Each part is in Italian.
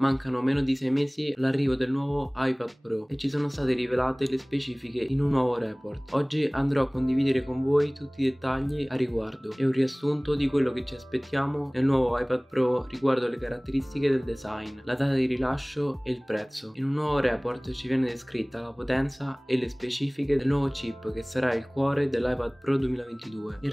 Mancano meno di 6 mesi all'arrivo del nuovo iPad Pro e ci sono state rivelate le specifiche in un nuovo report. Oggi andrò a condividere con voi tutti i dettagli a riguardo e un riassunto di quello che ci aspettiamo nel nuovo iPad Pro riguardo le caratteristiche del design, la data di rilascio e il prezzo. In un nuovo report ci viene descritta la potenza e le specifiche del nuovo chip che sarà il cuore dell'iPad Pro 2022. Il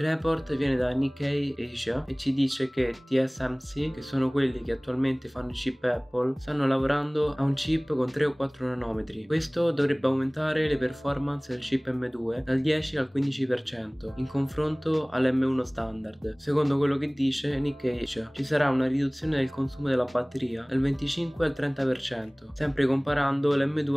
report viene da Nikkei Asia e ci dice che TSMC, che sono quelli che attualmente fanno i chip Apple, stanno lavorando a un chip con 3 o 4 nanometri. Questo dovrebbe aumentare le performance del chip M2 dal 10 al 15% in confronto all'M1 standard. Secondo quello che dice Nikkei Asia, ci sarà una riduzione del consumo della batteria dal 25 al 30%, sempre comparando l'M2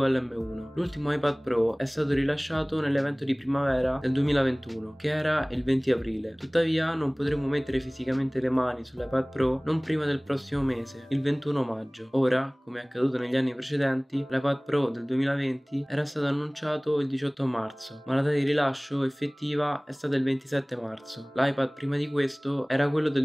all'M1. L'ultimo iPad Pro è stato rilasciato nell'evento di primavera del 2021, che era il 20 aprile. Tuttavia non potremo mettere fisicamente le mani sull'iPad Pro non prima del prossimo mese, il 21 maggio. Ora, come è accaduto negli anni precedenti, l'iPad Pro del 2020 era stato annunciato il 18 marzo, ma la data di rilascio effettiva è stata il 27 marzo. L'iPad prima di questo era quello del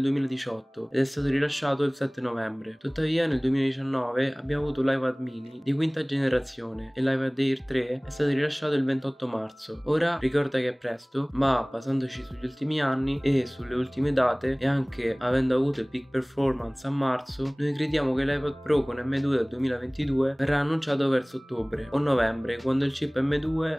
2018 ed è stato rilasciato il 7 novembre. Tuttavia nel 2019 abbiamo avuto l'iPad mini di quinta generazione e l'iPad Air 3 è stato rilasciato il 28 marzo. Ora ricorda che è presto, ma basandoci sugli ultimi anni e sulle ultime date e anche avendo avuto il peak performance a marzo, noi crediamo che l'iPad Pro con M2 del 2022 verrà annunciato verso ottobre o novembre quando il chip M2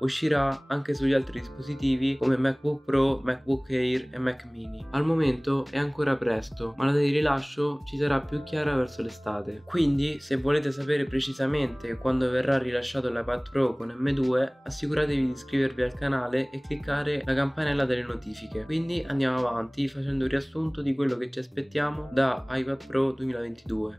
uscirà anche sugli altri dispositivi come MacBook Pro, MacBook Air e Mac mini. Al momento è ancora presto, ma la data di rilascio ci sarà più chiara verso l'estate. Quindi, se volete sapere precisamente quando verrà rilasciato l'iPad Pro con M2, assicuratevi di iscrivervi al canale e cliccare la campanella delle notifiche. Quindi andiamo avanti facendo un riassunto di quello che ci aspettiamo da iPad Pro 2022.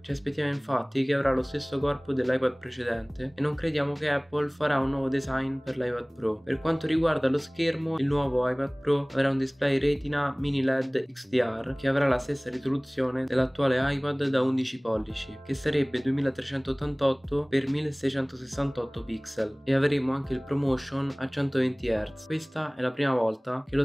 Ci aspettiamo infatti che avrà lo stesso corpo dell'iPad precedente e non crediamo che Apple farà un nuovo design per l'iPad Pro. Per quanto riguarda lo schermo, il nuovo iPad Pro avrà un display Retina Mini LED XDR che avrà la stessa risoluzione dell'attuale iPad da 11 pollici, che sarebbe 2388 x 1668 pixel e avremo anche il ProMotion a 120 Hz. Questa è la prima volta che lo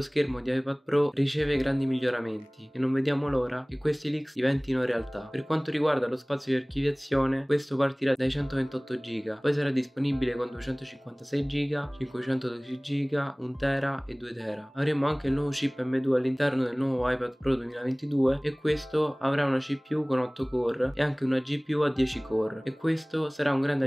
schermo di iPad Pro riceve grandi miglioramenti e non vediamo l'ora che questi leaks diventino realtà. Per quanto riguarda lo spazio di archiviazione, questo partirà dai 128 GB, poi sarà disponibile con 256 GB, 512 GB, 1 TB e 2 TB. Avremo anche il nuovo chip M2 all'interno del nuovo iPad Pro 2022 e questo avrà una CPU con 8 core e anche una GPU a 10 core e questo sarà un grande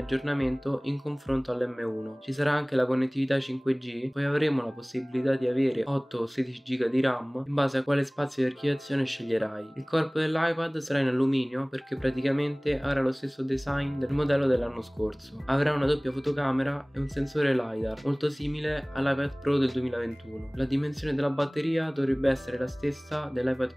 aggiornamento in confronto all'M1. Ci sarà anche la connettività 5G, poi avremo la possibilità di avere 8 o 16 GB di RAM in base a quale spazio di archiviazione sceglierai. Il corpo dell'iPad sarà in alluminio perché praticamente avrà lo stesso design del modello dell'anno scorso. Avrà una doppia fotocamera e un sensore LiDAR molto simile all'iPad Pro del 2021. La dimensione della batteria dovrebbe essere la stessa dell'iPad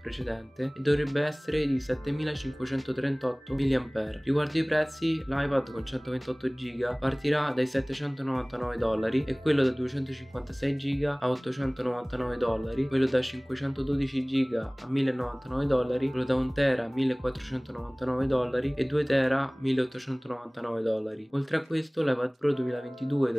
precedente e dovrebbe essere di 7538 mAh. Riguardo i prezzi, l'iPad con 128 GB partirà dai 799 dollari e quello da 256 GB a 899 dollari, quello da 512 GB a 1099 dollari, quello da 1 tera a 1499 dollari e 2 tera a 1899 dollari. Oltre a questo, l'iPad Pro 2022 da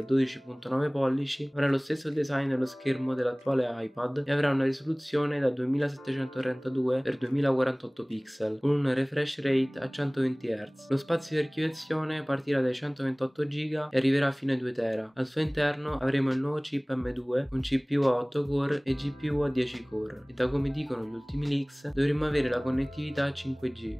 12.9 pollici avrà lo stesso design dello schermo dell'attuale iPad e avrà una risoluzione da 2732 x 2048 pixel con un refresh rate a 120 Hz. Lo spazio di archiviazione partirà dai 128 GB e arriverà fino ai 2 TB. Al suo interno avremo il nuovo chip M2 con CPU a 8 core e GPU a 10 core e da come dicono gli ultimi leaks dovremmo avere la connettività 5G.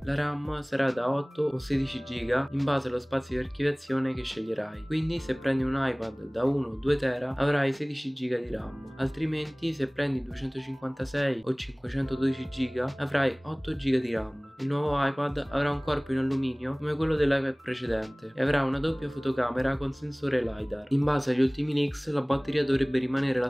La RAM sarà da 8 o 16 GB in base allo spazio di archiviazione che sceglierai. Quindi se prendi un iPad da 1 o 2 TB avrai 16 GB di RAM, altrimenti se prendi 256 o 512 GB avrai 8 GB di RAM. Il nuovo iPad avrà un corpo in alluminio come quello dell'iPad precedente e avrà una doppia fotocamera con sensore LiDAR. In base agli ultimi leaks la batteria dovrebbe rimanere la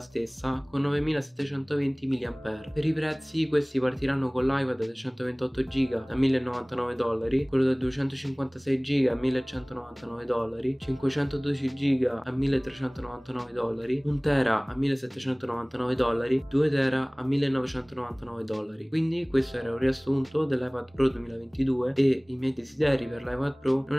stessa con 9720 mAh. Per i prezzi questi partiranno con l'iPad da 128 GB a 1099 dollari, quello da 256 GB a 1199 dollari, 512 GB a 1399 dollari, 1 tera a 1799 dollari, 2 tera a 1999 dollari. Quindi questo era un riassunto dell'iPad Pro 2022 e i miei desideri per l'iPad Pro non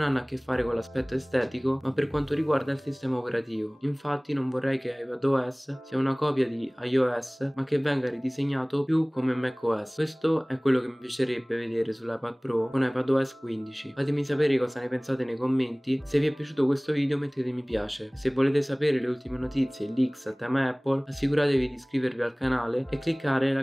hanno a che fare con l'aspetto estetico ma per quanto riguarda il sistema operativo. Infatti non vorrei che iPadOS sia una copia di iOS ma che venga ridisegnato più come macOS. Questo è quello che mi piacerebbe vedere sull'iPad Pro con iPadOS 15. Fatemi sapere cosa ne pensate nei commenti, se vi è piaciuto questo video mettete mi piace. Se volete sapere le ultime notizie e leaks a tema Apple assicuratevi di iscrivervi al canale e cliccare la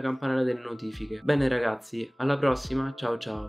campanella delle notifiche. Bene ragazzi, alla prossima, ciao ciao!